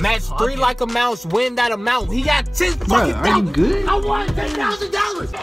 Match three like amounts, win that amount. He got ten fucking Bruh, are you good? I won ten thousand dollars. Ten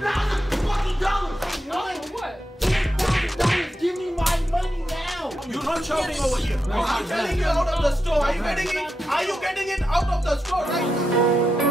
thousand fucking dollars. What? Ten thousand dollars. Give me my money now. You not shopping over here. I'm telling you out of the store. Are you getting it? Are you getting it out of the store right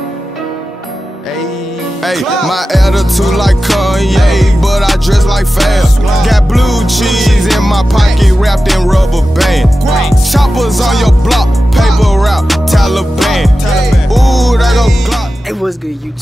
Hey, my attitude like Kanye, but I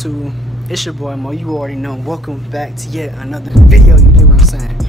YouTube? It's your boy Mo. You already know. Welcome back to yet another video. You get what I'm saying?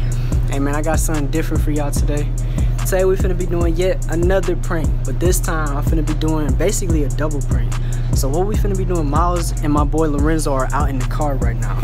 Hey, man, I got something different for y'all today. Today we finna be doing yet another prank, but this time I'm finna be doing basically a double prank. So what we finna be doing, Miles and my boy Lorenzo are out in the car right now.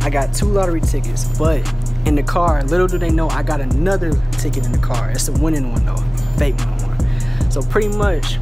I got two lottery tickets, but in the car, little do they know I got another ticket in the car. It's a winning one though, fake one. So pretty much,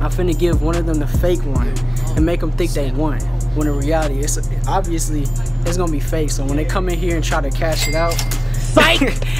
I'm finna give one of them the fake one and make them think they won. When in reality, it's obviously it's gonna be fake. So when they come in here and try to cash it out,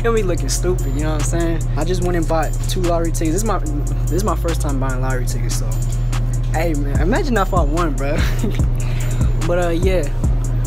and we looking stupid. You know what I'm saying? I just went and bought two lottery tickets. This is my this is my first time buying lottery tickets. So, hey man, imagine if I won, bro. but uh, yeah,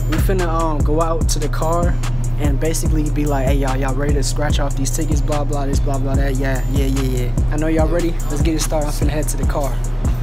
we finna um go out to the car and basically be like, hey y'all, y'all ready to scratch off these tickets? Blah blah this, blah blah that. Yeah, yeah, yeah, yeah. I know y'all ready. Let's get it started. I'm finna head to the car.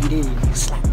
You did. Slap.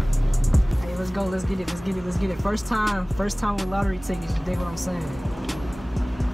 Hey, let's go. Let's get it. Let's get it. Let's get it. First time. First time with lottery tickets. You dig what I'm saying?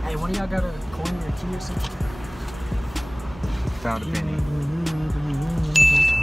Hey, one of y'all got a coin or a key or something? Found a penny.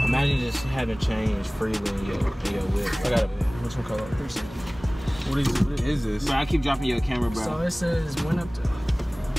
Imagine just having to change freely in your, in your whip. I got a Which one color? What is, what is this? Bro, I keep dropping your camera, bro. So it says went up to.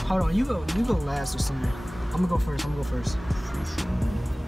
Hold on, you go. You go last or something. I'm gonna go first. I'm gonna go first.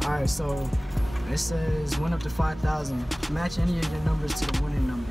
All right, so it says went up to five thousand. Match any of your numbers to the winning number.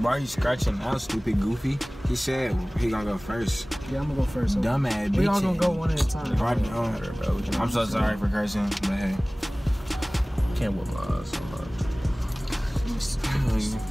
Why are you scratching out, stupid goofy? He said he gonna go first. Yeah, I'm gonna go first. okay? Dumb ass bitch. We all gonna go one at a time. Right, um, I'm so sorry for cursing, but hey. Can't whip my ass so much.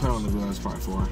Put on the gloves, part four.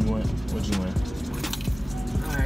You win? What you win?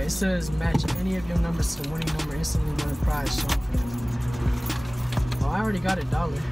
All right, it says match any of your numbers to the winning number instantly win a prize shown for that. Oh, I already got a dollar.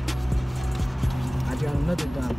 I got another dollar.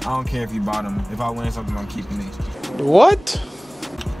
I don't care if you bought them. If I win something, I'm keeping it. What?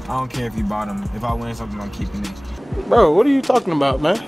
I don't care if you bought them. If I win something, I'm keeping it. Bro, what are you talking about, man?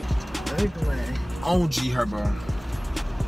Very glad. On G her, bro.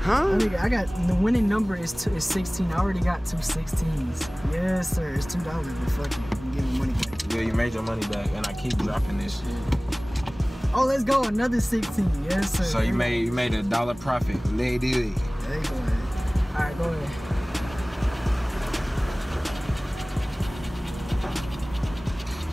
Huh? Nigga, I got the winning number is two, is 16. I already got two 16s. Yes, sir. It's two dollars. But fuck it, I'm giving money back. Yeah, you made your money back, and I keep dropping this shit. Oh, let's go another 16. Yes, sir. So you made you made a dollar profit. Lady. There you go. All right, go ahead.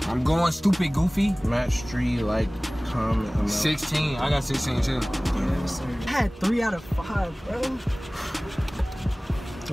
I'm going stupid goofy. Match three, like, comment, amount. 16. I got 16 too. Yes, sir. I had three out of five, bro.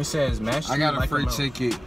It says match I got a like, free amount. ticket.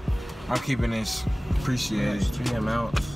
I'm keeping this. Appreciate Match it. three amounts.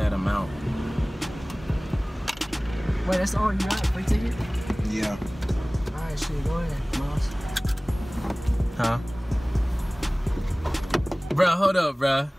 That amount. Wait, that's all you got? Free ticket? Yeah. All right, shit. Go ahead, Miles. Huh? Bro, hold up, bro.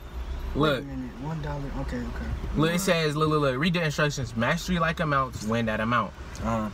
Look. One dollar. Okay, okay. look. It says, look, look, look. Read the instructions. Mastery like amounts. Win that amount. Uh,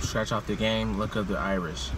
scratch off the game. Look up the Irish.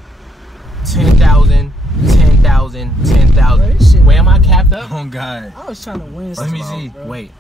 10,000, 10,000, 10,000. Bro, Where am I capped up? Oh, God. I was trying to win. Let me see. bro. Wait.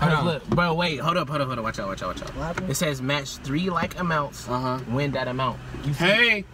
Hold on. Look, bro, wait. Hold up, hold up, hold up. Watch out, watch out, watch out. It says match three like amounts. Uh huh. Win that amount. You see- Hey!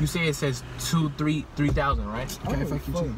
You say it says two, three, three thousand, right? Okay, Okay, fuck you too.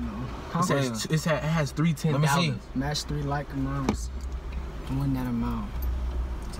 No. It says it, ha- it has three, ten thousand. Let me see. Match three like amounts. Win that amount.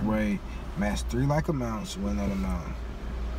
Wait, match three like amounts, win that amount.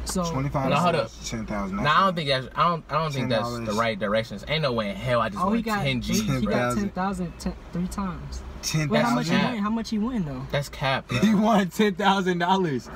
So Twenty-five. Now, hold up. Ten thousand. No, I don't think that's I don't I don't think that's the right directions. Ain't no way in hell I just Oh, he won got ten he, G. he got ten thousand three times. Ten Wait, how much he win? How much he win though? That's cap. Bro. He won ten thousand dollars.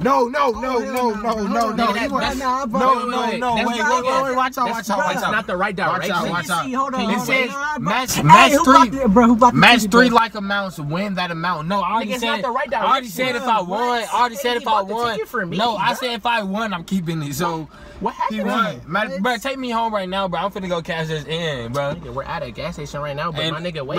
No, no, oh, no, Oh, hell no, no, no, bro. no, Hold no. on, He that- won. Nah, that's- nah, bro. No, Wait, no, wait, no. that's Wait, not wait, it. wait, wait. Watch out, That's, watch out, watch that's out. not the right Watch out, direction. watch out. See, hold on, It hold on. says Nah, bro. match Hey, match who three. bought the- bro, who bought the Match ticket, three bro? like amounts, win that amount. No, I already Nigga, it's said not the right I already direction. said if I What? won. I already said Hey, if he I bought the won. ticket for me, No, I bro. said if I won, I'm keeping it. So What happened? He won. Man, bro, take me home right now, bro. I'm finna go cash this in, bro. Nigga, we're at a gas station right now, but And- my nigga, wait.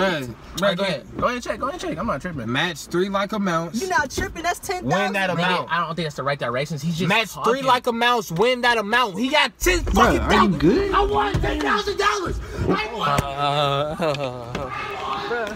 bruh, All bruh, right, go go ahead. Go ahead and check. Go ahead and check. I'm not tripping. Match three like amounts. You're not tripping? That's ten Win thousand. that Nigga, amount. I don't think that's the right directions. He's just Match talking. three like amounts. Win that amount. He got ten Bro, fucking are you good? I won ten thousand dollars. I won Uh,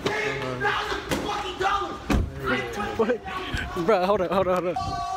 ten thousand fucking dollars. Bro, hold on, hold on, hold on.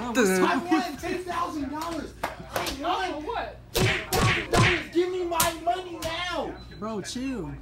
God! the- I won ten thousand dollars. I won What? ten thousand dollars. Give me my money now. Bro, chill.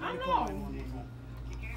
I know.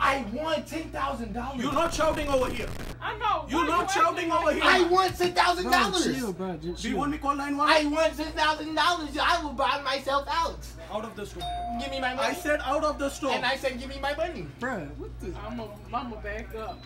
I won ten thousand dollars. You're not shouting over here. I know. You're not you shouting over here. I won ten thousand dollars. chill, bro. Just Do you want me to call 911? I won ten thousand dollars. I will buy myself out. Out of the store. Give me my money. I said out of the store. and I said, give me my money. Bro, what the? I'm a, I'm a back up.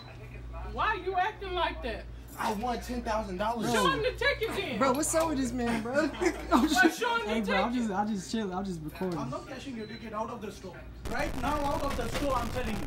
Why are you acting like that? I won ten thousand dollars. Show him the ticket then. Bro, what's up with this man, bro? I'm Why show him the hey, bro, I'm just, I'm just chilling. I'm just recording. I'm not cashing your ticket out of the store. Right now, out of the store, I'm telling you.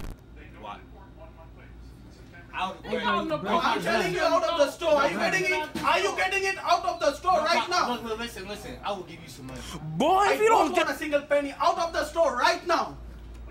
Hey, Out bro, the bro, box. I'm telling you out of the store. Are you getting it? Are you getting it out of the store right now? Look, look, listen, listen. I will give you some money. boy, I if you don't don't get want a single penny out of the store right now.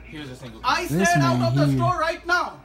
Here's a single. I This said out man of the store right now.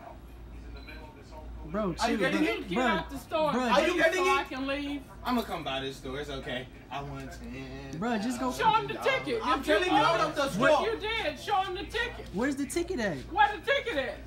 Bro, chill. Are you getting bro. it? Get Bro, out the store. bro, Are you please, getting so I can leave. I'm gonna come by this store. It's okay. I won ten. bro, just go. Show him the ticket. I'm If telling you out of the it, store. You did. Show him the ticket. Where's the ticket at? Where the ticket at?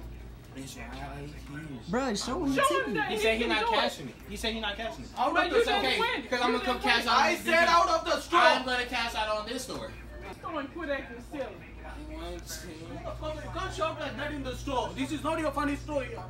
It's right here. Bro, show him the Show him ticket. that He he, said he not do cashing it. it. He said he not cashing it. Out But of you the store. Okay, because I'm gonna come cash out. I said out of the store. I'm gonna cash out on this store. Go and quit acting silly. One, two. You can't shout like that in the store. This is not your funny store here.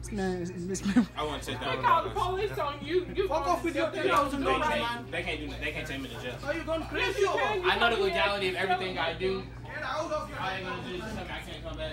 This man, this man. I want ten They thousand call the police on you. You Fuck off with your sit $10,000 there. man. They can't do that. They can't take me to jail. Oh, Are you going Yes, crazy you or can. You I know the legality of everything I do. Get out of your I ain't gonna just tell me I can't come back.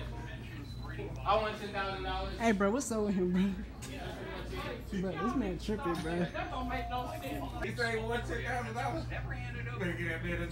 I want ten thousand dollars. Hey, bro, what's up with him, bro? Bro, this man tripping, bro. That don't make no sense. He said he won ten thousand dollars.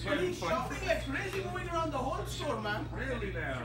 But he's shouting like crazy moving around the whole store, man. Really now?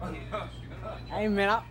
Hey, man, I,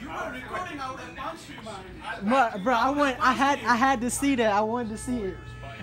You are recording out of Palm Street, man. bro, bro, I want, I had, I had to see that. I wanted to see it.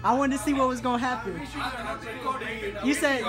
I wanted to see what was gonna happen. You are not recording it. You said,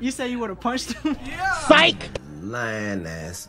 you said you would have punched him. Yeah. Lying ass.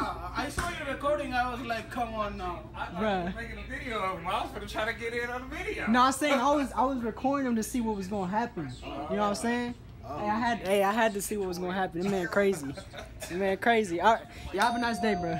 I saw you recording. I was like, come on now. Bruh. Making a video of him. I was gonna try to get in on the video. No, I'm saying I was, I was recording him to see what was gonna happen. You know what I'm saying? Hey, I had, hey, I had to see what was gonna happen. This man crazy. This man crazy. All right, y'all have a nice day, bro.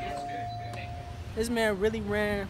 This man really ran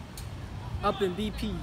up in BP,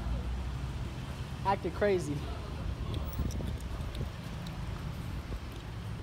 acting crazy.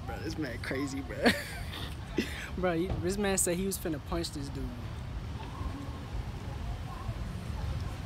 Bro, this man crazy, bro. bro, this man said he was finna punch this dude.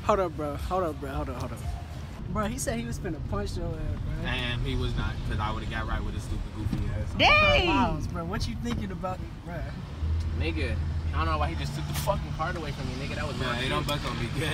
Hold up, bro. Hold up, bro. Hold up, hold up. Bro, he said he was finna punch your ass, bro. And he was not, because I would have got right with his stupid goofy ass. Bro, Miles, bro, what you thinking about, bro? Nigga, I don't know why he just took the fucking card away from me, nigga. That was Nah, my they don't buck on me because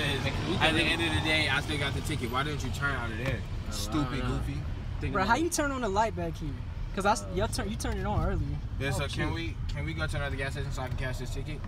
at the end of the day, I still got the ticket. Why didn't you turn out of there? Stupid know. goofy. Bro, how you turn on the light back here? Cause I, s- uh, your turn, you turned it on earlier. Yeah, so Oh, can shit. we can we go to another gas station so I can cash this ticket?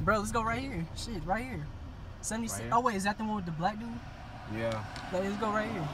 Bro, let's go right here. Shit, right here. 76. here? Oh wait, is that the one with the black dude? Yeah. Like, let's go right here.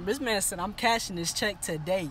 This man said, I'm cashing this check today.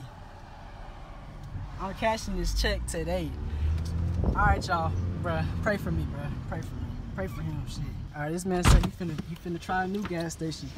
I'm cashing this check today. Alright, y'all. Bruh, pray for me, bruh. Pray for me. Pray for him, shit. Alright, this man said he finna, he finna try a new gas station.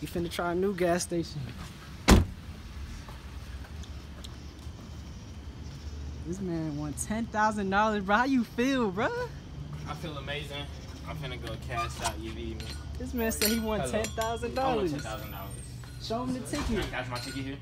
He finna try a new gas station. This man won $10,000, bro. How you feel, bruh? I feel amazing. I'm finna go cash out. You need me? This man said he won Hello. $10,000. Ten thousand dollars. Show him the Can I ticket. cash my ticket here?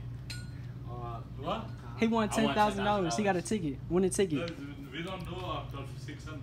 What? He won I ten want thousand dollars. He got a ticket. Win a ticket. We don't do after 600.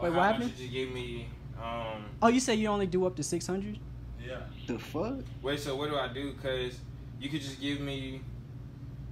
Wait, what happened? Did you give me? Um. Oh, you say you only do up to six hundred? Yeah. The fuck? Wait. So what do I do? Cause you could just give me.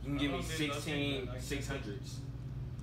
You can give me don't 16 600s.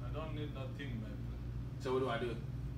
I don't need nothing, man. So what do I do?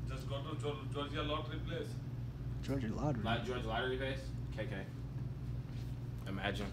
Just go to Georgia lottery place. Georgia lottery. Like George Lottery Place. KK. Imagine.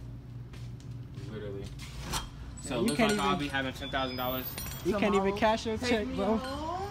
Literally. So Yeah, it you looks can't like I'll be having ten thousand dollars. You can't even cash your check, bro. Home.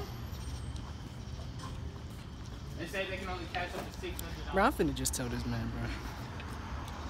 They say they can only cash up to six hundred Bro, I'm finna just tell this man,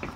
bro.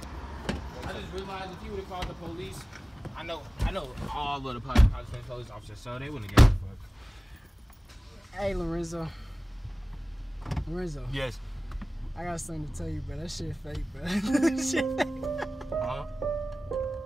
I just realized if you would have called the police, I know, I know all of the Park police officers, so they wouldn't get a fuck. Hey, Lorenzo. Lorenzo, Yes. I got something to tell you, bro. That shit fake, bro. that shit fake. Huh?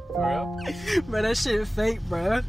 For real? Bro, that shit fake, bro.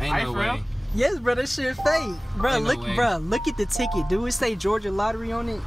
Ain't no way. real? Yes, bro, that shit fake. Bro, Ain't look, way. bro, look at the ticket. Do it say Georgia Lottery on it?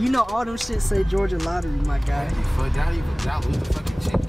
You know all them shit say Georgia Lottery, my guy. Fuck down, you fuck down, lose the fucking.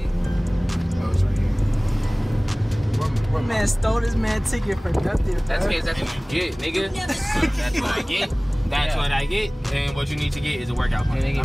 Where, where Man stole this man ticket for nothing, bro. That's because that's what you get, nigga. that's what I get. That's what I get. And what you need to get is a workout plan.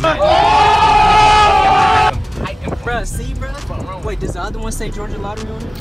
Bro, see, bro? Wait, does the other one say Georgia Lottery on it?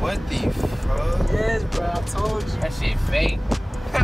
What the fuck? Yes, bro, I told you. That shit fake.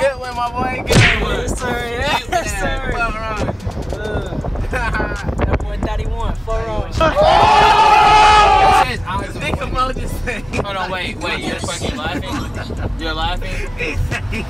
Good one, my boy. Good one. Yes,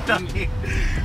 You,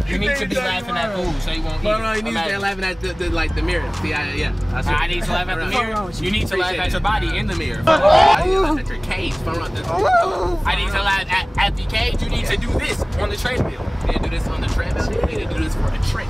you need to be laughing at food so you won't eat No, no, you need to start laughing at the, the like the mirror. See, I, yeah. I. I need to laugh at the mirror. You need to laugh at your body in the mirror. I need to laugh at your cage. I need to laugh at, at the cage. You need to do this on the treadmill. you need to do this on the treadmill. You need to do this for a trick.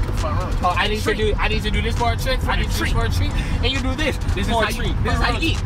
Oh, I need to do. I need to do this for a trick. I need to do this for a treat, and you do this. This is how you. treat. This is how you eat.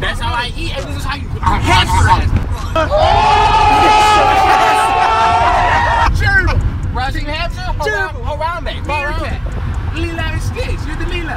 That's how I eat, and this is how you. Gerbil. Russian hamster, Haram- Harambe, Meerkat. Lilo and Stitch. You're the Lilo.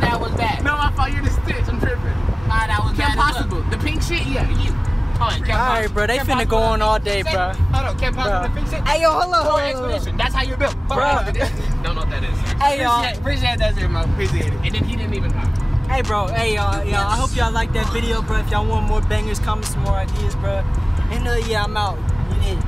that was bad. no, I thought you're the Stitch. I'm tripping. Ah, that was Kim bad. Possible. The pink shit. Yeah, you. All right, all right, bro, they Kim finna go on all day, bro. Hold on, Kim Possible. Bro. Fix it. Hey, yo, hold on, Polar hold on, expedition. That's how you're built. Bruh. Don't know what that is. Hey, y'all. Appreciate, appreciate that shit, man. Appreciate it. And then he didn't even know. Hey, bro. Hey, y'all. Y'all. I hope y'all like that video, bro. If y'all want more bangers, comment some more ideas, bro. And uh, yeah, I'm out. You did.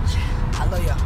I love y'all.